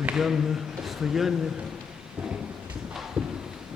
покаянне стояння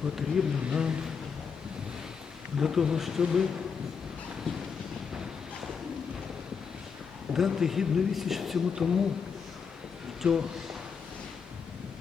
потрібно нам для того, щоб дати гідну відсіч цьому тому, що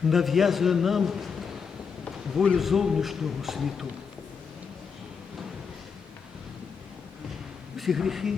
нав'язує нам волю зовнішнього світу. Всі гріхи,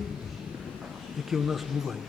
які у нас бувають,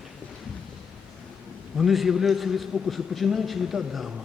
вони з'являються від спокусу, починаючи від Адама.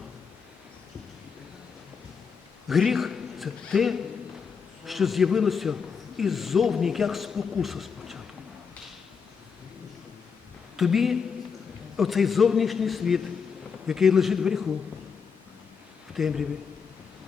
Гріх це те, що з'явилося іззовні, як спокуса спочатку. Тобі оцей зовнішній світ, який лежить в гріху, в темряві,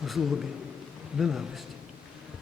в злобі, в ненависті,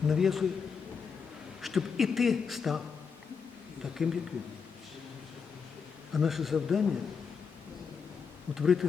нав'язує, щоб і ти став таким, як він. А наше завдання утворити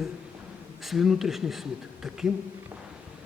свій внутрішній світ таким,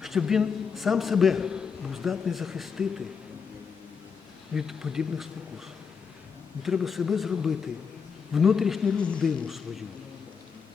щоб він сам себе був здатний захистити від подібних спокус. Треба себе зробити, внутрішню людину свою,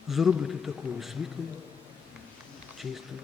зробити такою світлою, чистою,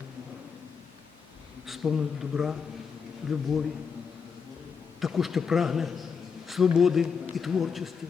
сповненою добра, любові, таку, що прагне свободи і творчості,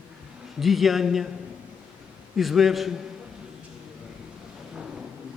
діяння і звершень,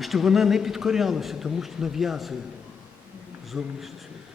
щоб вона не підкорялася, тому що нав'язує зовнішній світ.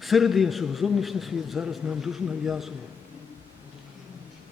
Серед іншого, зовнішній світ зараз нам дуже нав'язує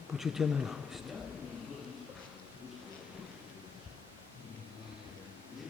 почуття ненависті.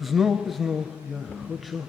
Знов і знов я хочу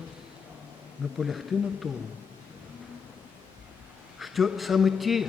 наполягти на тому, що саме ті,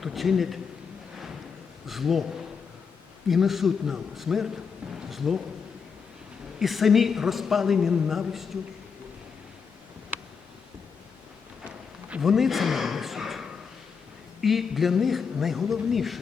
хто чинять зло і несуть нам смерть, зло, і самі розпалені ненавистю, вони це нам несуть. І для них найголовніше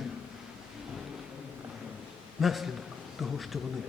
наслідок того, що вони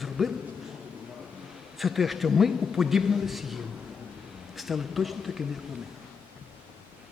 зробили, це те, що ми уподібнились їм, стали точно такими, як вони.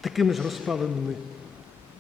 Такими ж розпаленими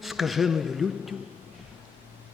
скаженою люттю,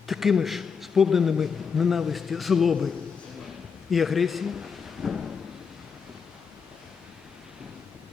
такими ж сповненими ненависті, злоби і агресії.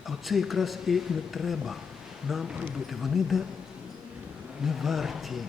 А оце якраз і не треба нам робити. Вони не, не варті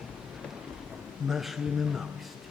нашої ненависті.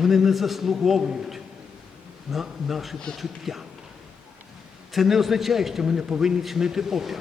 Вони не заслуговують на наші почуття. Це не означає, що ми не повинні чинити опір.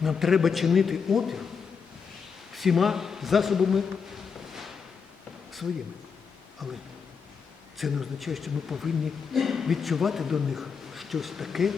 Нам треба чинити опір всіма засобами своїми. Але це не означає, що ми повинні відчувати до них щось таке,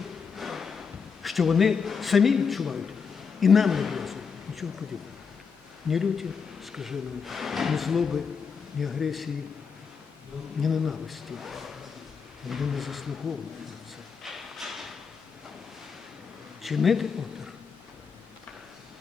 що вони самі відчувають і нам не влазить. Нічого подібного. Ні люті, скаженої, ні злоби, ні агресії, ні ненависті. Вони не заслуговують на це. Чинити опір.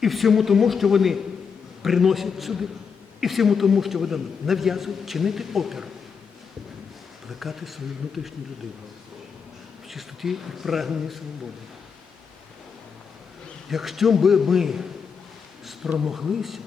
І всьому тому, що вони приносять сюди, і всьому тому, що вони нам нав'язують, чинити опір, плекати свою внутрішню людину в чистоті і прагненні свободи. Якщо би ми спромоглися,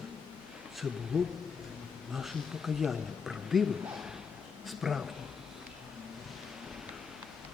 це було нашим покаянням, правдивим, справжнім.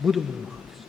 Будемо намагатися.